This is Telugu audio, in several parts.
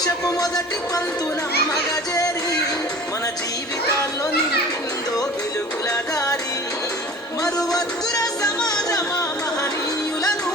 వర్షపు మొదటి పంతులమ్మగా చేరి మన జీవితాల్లో నింపిందో వెలుగుల దారి. మరువద్దుర సమాజమా మహనీయులను.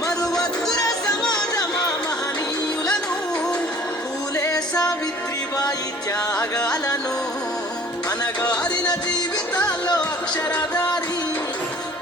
మరువద్దుర సమాజమా మహనీయులను. పూలే సావిత్రిబాయి త్యాగాలను. అనగారిన జీవితాల్లో అక్షరదారి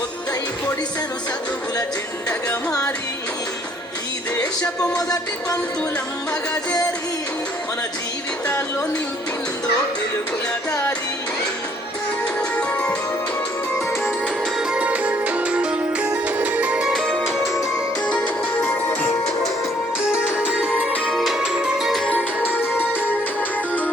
పొద్దై పొడిసెను చదువుల జెండగా మారి. ఈ దేశపు మొదటి పంతులమ్మగా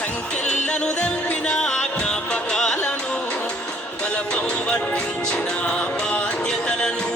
సంఖ్యలను దెంపిన జ్ఞాపకాలను బలపం వర్తించిన బాధ్యతలను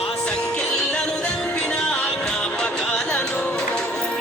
ఆ సంఖ్యలను దంపిన జ్ఞాపకాలను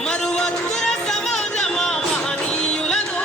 మరువద్దుర సమాజమా మహనీయులను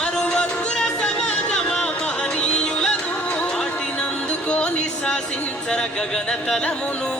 మరువద్దుర సమాజమా మహనీయులను వాటినందుకోని శాసించర గగన తలమును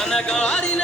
అనగారిన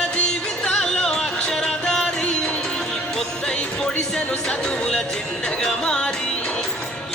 ఒడిశను పొడిసెను చదువుల జెండగా మారి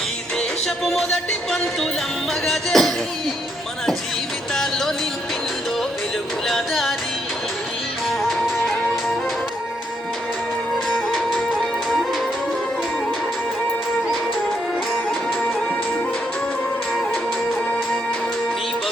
ఈ దేశపు మొదటి పంతులమ్మగా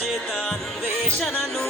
జగజ్జేత అన్వేషణను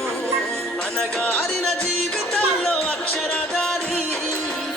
అనగారిన జీవితాల్లో అక్షరదారి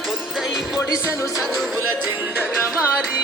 పొద్దై పొడిసెను చదువుల జెండగా మారి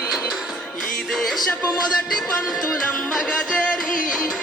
ఈ దేశపు మొదటి పంతులమ్మగా చేరి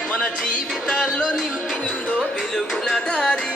మన జీవితాల్లో నింపిందో వెలుగుల దారి.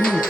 శ్వాసగా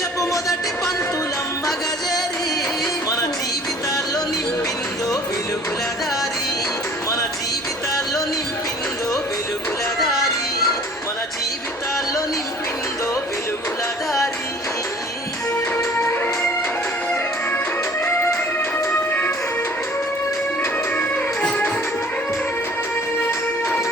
వర్షపు మొదటి పంతులమ్మగజే